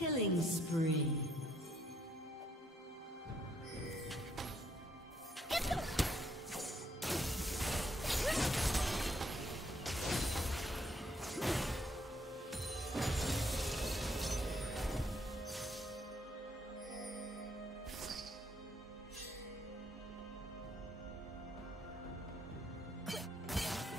Killing spree.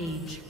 Rampage.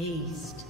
Aced.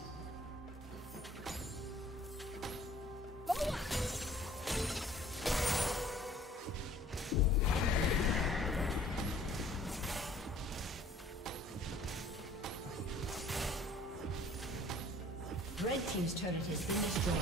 Red Team's turret has been destroyed.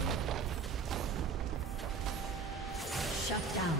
Shut down.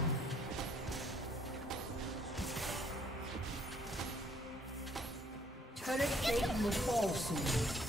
Turret plate will fall soon.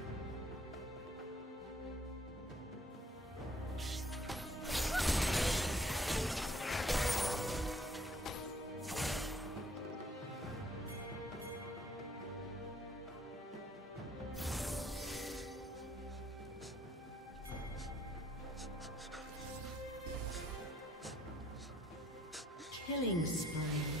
Killing spree.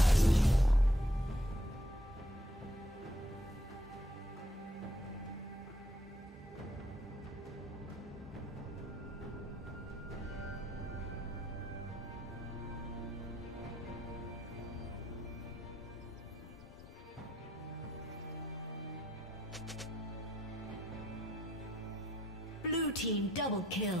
Blue team double kill.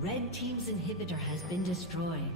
Red team's inhibitor has been destroyed.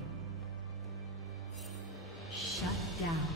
Shut down.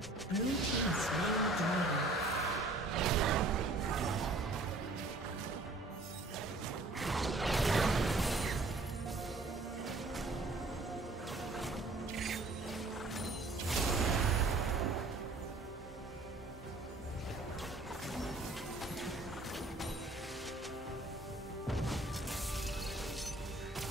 Blue team